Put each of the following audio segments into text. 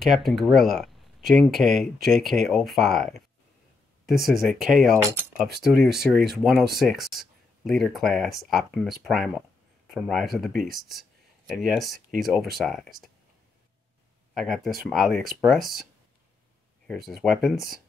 Captain Gorilla, Jingke JK05. This is a KO of Studio Series 106 Leader Class Optimus Primal from Rise of the Beasts. And yes, he's oversized. I got this from AliExpress. Here's his weapons.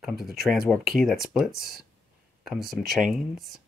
Comes with a transwarp key that splits. Comes with some chains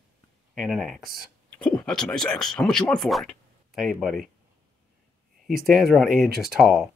and an axe. Oh, that's a nice axe. How much you want for it? Hey, buddy. He stands around 8 inches tall,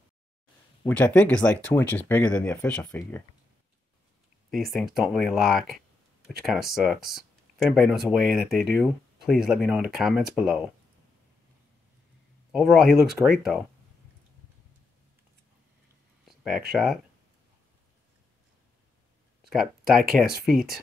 which I think is like 2 inches bigger than the official figure. These things don't really lock, which kind of sucks. If anybody knows a way that they do, please let me know in the comments below. Overall, he looks great though. Back shot. It's got die-cast feet.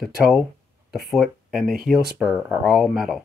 The toe, the foot, and the heel spur are all metal.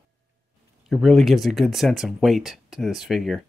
It really gives a good sense of weight to this figure.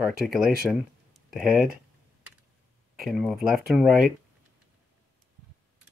For articulation, the head can move left and right.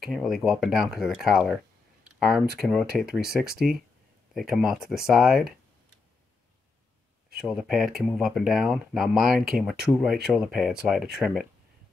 Can't really go up and down because of the collar. Arms can rotate 360. They come out to the side. Shoulder pad can move up and down. Now mine came with two right shoulder pads, so I had to trim it.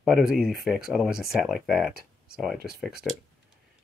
But it was an easy fix, otherwise it sat like that. So I just fixed it.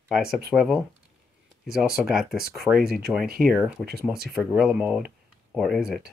Bicep swivel. He's also got this crazy joint here, which is mostly for gorilla mode. Or is it?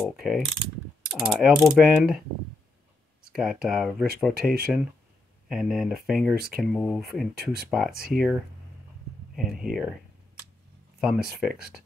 Okay. Uh, elbow bend. It's got uh, wrist rotation. And then the fingers can move in two spots here and here. Thumb is fixed.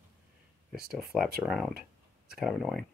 It still flaps around. It's kind of annoying.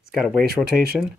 It's got a waist rotation.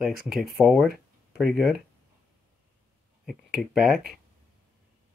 Legs can kick forward. Pretty good. It can kick back.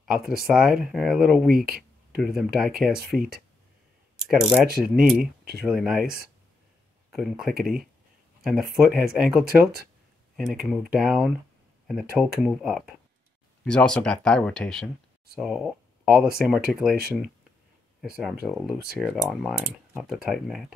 Out to the side. A little weak due to them die-cast feet. Got a ratcheted knee, which is really nice. Good and clickety. And the foot has ankle tilt, and it can move down, and the toe can move up. He's also got thigh rotation. So all the same articulation. His arm's a little loose here, though, on mine. I'll have to tighten that.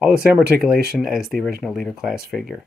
All the same articulation as the original leader class figure.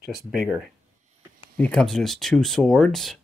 Just bigger. He comes with his two swords.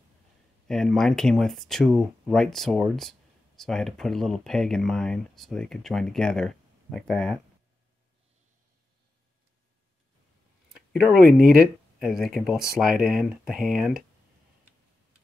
And mine came with two right swords. So I had to put a little peg in mine so they could join together like that. You don't really need it as they can both slide in the hand.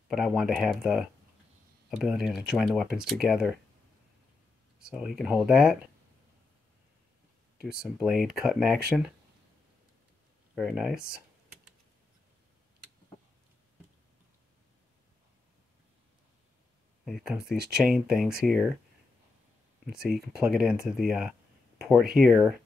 But I wanted to have the ability to join the weapons together. So he can hold that. Do some blade cutting action. Very nice. It comes these chain things here. And so you can plug it into the uh, port here.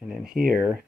And then here,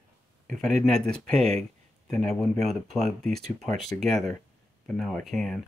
if I didn't add this peg, then I wouldn't be able to plug these two parts together. But now I can.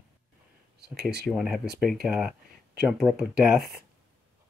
So in case you want to have this big uh, jump rope of death,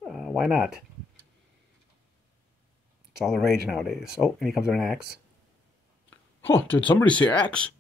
uh, why not? It's all the rage nowadays. Oh, and he comes with an axe. Huh, did somebody say axe?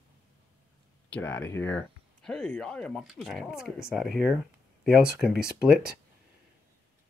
Get out of here. Hey, I am Optimus All right, let's get this out of here. They also can be split,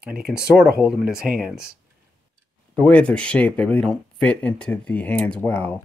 and he can sort of hold them in his hands. The way they're shaped, they really don't fit into the hands well.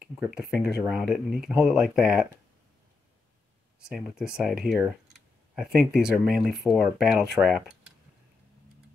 You can grip the fingers around it, and you can hold it like that. Same with this side here. I think these are mainly for Battletrap,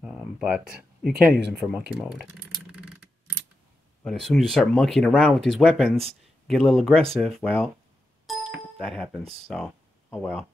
um, but you can use them for monkey mode. But as soon as you start monkeying around with these weapons, get a little aggressive, well, that happens. So, oh well.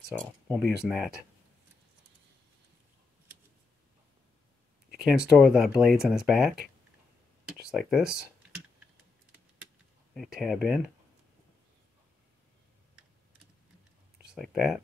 So, won't be using that. You can store the blades on his back, just like this. They tab in. Just like that.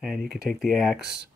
And you can take the axe,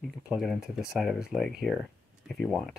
you can plug it into the side of his leg here, if you want.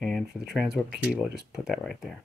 And for the transwarp key, we'll just put that right there.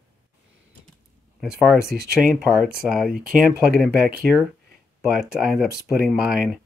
As far as these chain parts, uh, you can plug it in back here, but I ended up splitting mine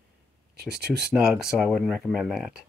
just too snug, so I wouldn't recommend that.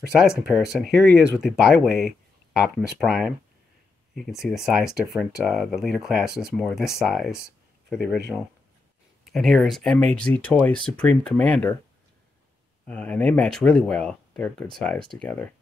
For size comparison, here he is with the Baiwei Optimus Prime. You can see the size different. Uh, the leader class is more this size for the original. And here is MHZ Toys Supreme Commander. Uh, and they match really well. They're good size together.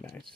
Nice.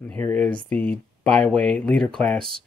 And here is the Baiwei Leader Class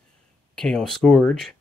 KO Scourge.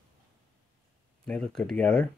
They look good together.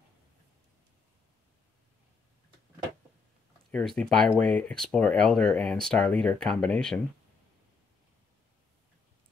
Here's the Baiwei Explorer Elder and Star Leader combination.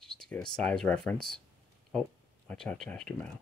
Just to get a size reference. Oh, watch out, Josh Duhamel.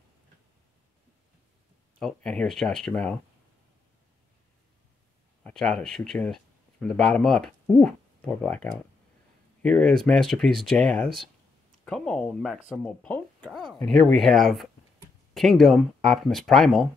Oh, and here's Josh Duhamel. Watch out, it'll shoot you from the bottom up. Ooh, poor blackout. Here is Masterpiece Jazz. Come on, Maximal Punk. Ah. And here we have Kingdom Optimus Primal.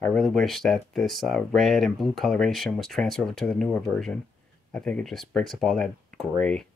I really wish that this uh, red and blue coloration was transferred over to the newer version. I think it just breaks up all that gray.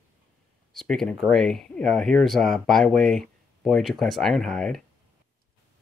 Speaking of gray, uh, here's uh, Baiwei Voyager class Ironhide.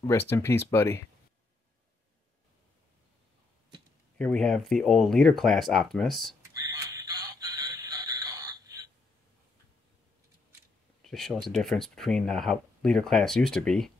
Rest in peace, buddy. Here we have the old leader class Optimus. Just shows the difference between uh, how leader class used to be.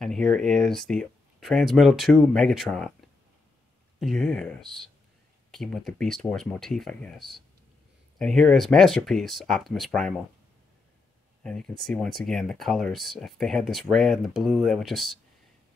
And here is the Transmetal 2 Megatron. Yes. Keep with the Beast Wars motif, I guess. And here is Masterpiece Optimus Primal. And you can see once again the colors. If they had this red and the blue, that would just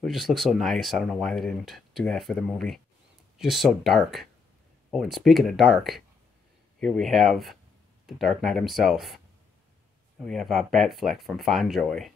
it would just look so nice. I don't know why they didn't do that for the movie. Just so dark. Oh, and speaking of dark, here we have the Dark Knight himself. We have uh, Batfleck from Fondjoy.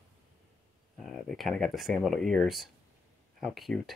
Uh, they kind of got the same little ears. How cute.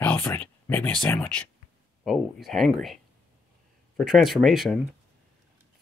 Alfred, make me a sandwich. Oh, he's hangry. For transformation,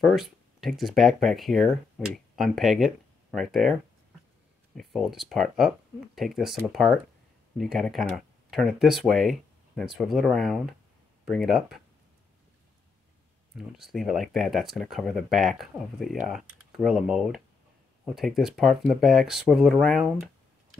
first take this backpack here. We unpeg it right there. We fold this part up, take this little part, and you got to kind of turn it this way, then swivel it around, bring it up. And we'll just leave it like that. That's going to cover the back of the uh, gorilla mode. We'll take this part from the back, swivel it around,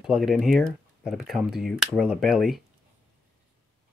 plug it in here. That'll become the gorilla belly.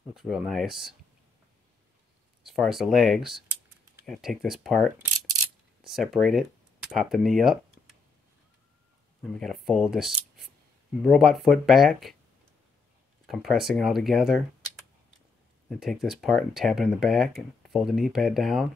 Looks real nice. As far as the legs, you gotta take this part, separate it, pop the knee up. Then we gotta fold this robot foot back, compressing it all together. Then take this part and tap it in the back and fold the knee pad down.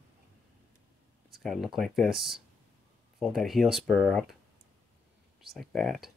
It's gotta look like this. Fold that heel spur up, just like that.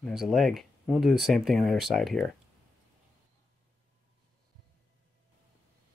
And there's a leg. We'll do the same thing on the other side here.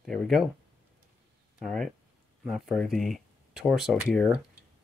There we go. All right. Now for the torso here,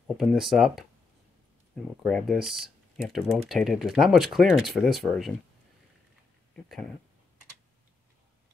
open this up and we'll grab this. You have to rotate it. There's not much clearance for this version. You kind of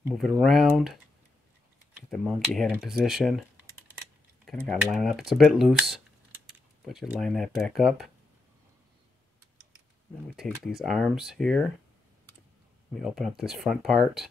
move it around, get the monkey head in position. Kind of got to line it up. It's a bit loose, but you line that back up. Then we take these arms here. We open up this front part,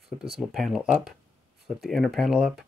flip this little panel up, flip the inner panel up,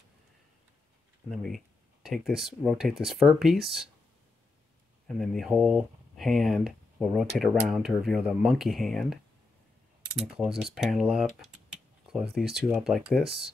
and then we take this, rotate this fur piece, and then the whole hand will rotate around to reveal the monkey hand. And we close this panel up, close these two up like this,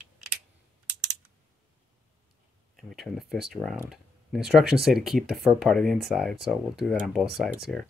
we turn the fist around. The instructions say to keep the fur part of the inside, so we'll do that on both sides here.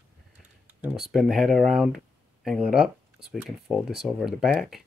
Then we'll spin the head around, angle it up, so we can fold this over the back.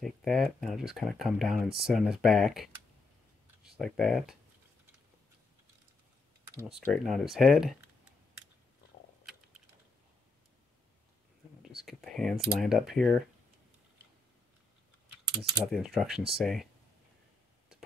Take that, now just kind of come down and sit on his back, just like that. And we'll straighten out his head. We'll just get the hands lined up here. This is what the instructions say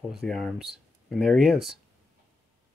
to pose the arms. And there he is.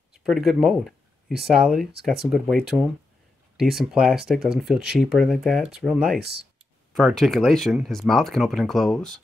It's a pretty good mode. He's solid. He's got some good weight to him decent plastic, doesn't feel cheap or anything like that. It's real nice. For articulation, his mouth can open and close.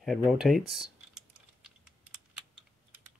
Head rotates.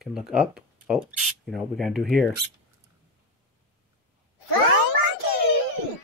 Can look up. Oh, you know what we gotta do here.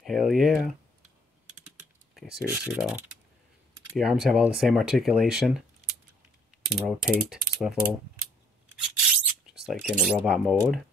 Hell yeah. Okay, seriously though. The arms have all the same articulation. Rotate, swivel, just like in the robot mode.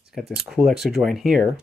It's got this cool extra joint here,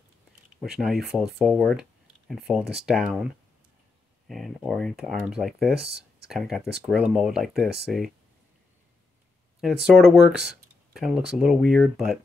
which now you fold forward and fold this down and orient the arms like this. It's kind of got this gorilla mode like this, see? And it sort of works. Kind of looks a little weird, but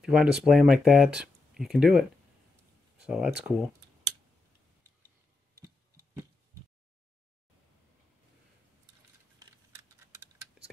if you want to display them like that, you can do it. So that's cool.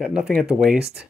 Got nothing at the waist.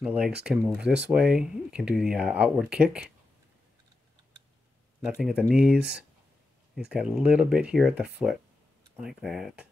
The legs can move this way. You can do the uh, outward kick. Nothing at the knees. He's got a little bit here at the foot, like that.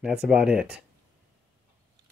And that's about it.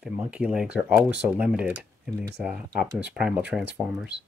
The monkey legs are always so limited in these uh, Optimus Primal Transformers.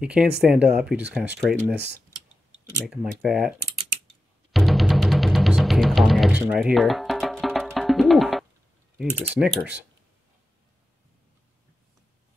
He can't stand up. You just kind of straighten this, make him like that. Some King Kong action right here. Ooh, he needs Snickers.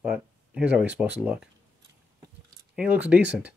But here's how he's supposed to look. And he looks decent.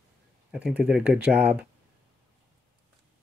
I think they did a good job.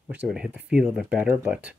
Wish they would have hit the feet a little bit better, but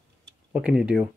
what can you do?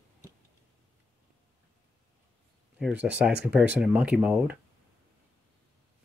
Here's a size comparison in monkey mode.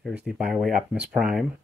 Here's the Baiwei Optimus Prime.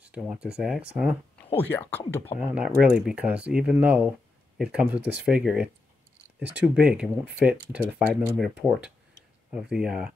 Still want this axe, huh? Oh yeah, come to Papa. No, not really, because even though it comes with this figure, it is too big. It won't fit into the 5mm port of the uh,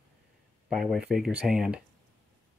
Baiwei figure's hand.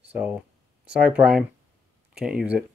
So, sorry Prime, can't use it.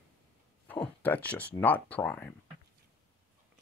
Oh, that's just not Prime.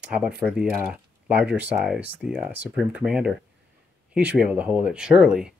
How about for the uh, larger size, the uh, Supreme Commander? He should be able to hold it, surely.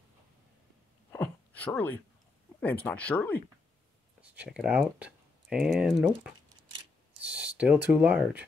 Huh, Shirley. My name's not Shirley. Let's check it out. And nope. Still too large.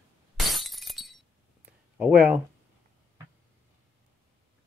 Oh well.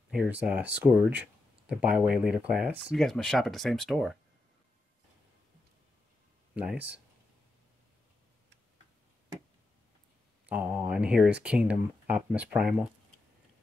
Here's uh, Scourge, the Baiwei leader class. You guys must shop at the same store. Nice. Oh, and here is Kingdom Optimus Primal.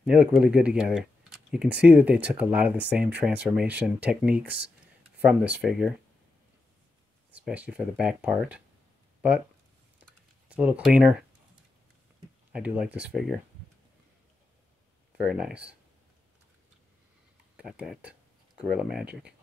They look really good together. You can see that they took a lot of the same transformation techniques from this figure, especially for the back part. But it's a little cleaner. I do like this figure. Very nice. Got that Gorilla Magic.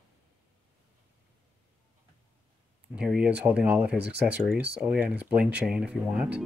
And here he is holding all of his accessories. Oh yeah, and his bling chain if you want.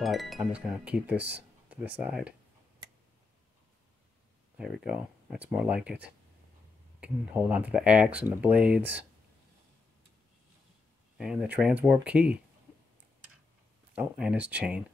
But I'm just going to keep this to the side. There we go. That's more like it. Can hold on to the axe and the blades. And the transwarp key. Oh, and his chain.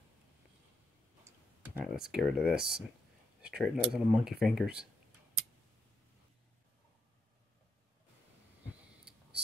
Alright, let's get rid of this. Straighten those little monkey fingers.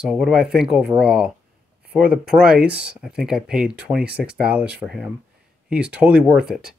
So what do I think overall? For the price, I think I paid $26 for him. He's totally worth it.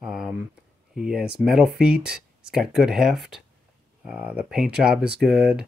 Um, he has metal feet. He's got good heft. Uh, the paint job is good.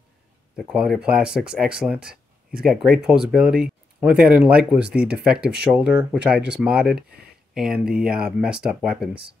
The quality of plastic's excellent. He's got great posability. Only thing I didn't like was the defective shoulder, which I just modded, and the uh, messed up weapons.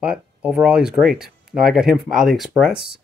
But overall, he's great. Now I got him from AliExpress.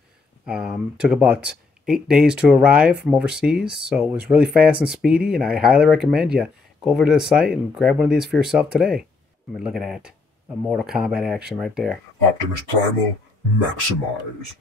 Um, took about eight days to arrive from overseas, so it was really fast and speedy, and I highly recommend you go over to the site and grab one of these for yourself today. I mean, look at that. A Mortal Kombat action right there. Optimus Primal, maximize.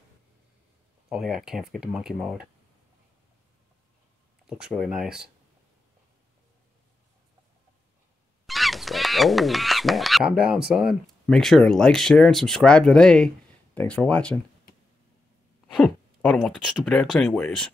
Oh yeah, I can't forget the monkey mode. Looks really nice. Right. Oh, snap. Calm down, son. Make sure to like, share, and subscribe today. Thanks for watching. I don't want that stupid axe anyways.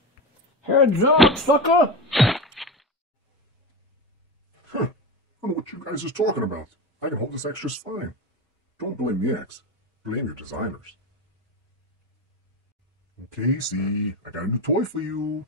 Heads up, sucker! I don't know what you guys is talking about. I can hold this X just fine. Don't blame the X. Blame your designers. Okay, see, I got a new toy for you.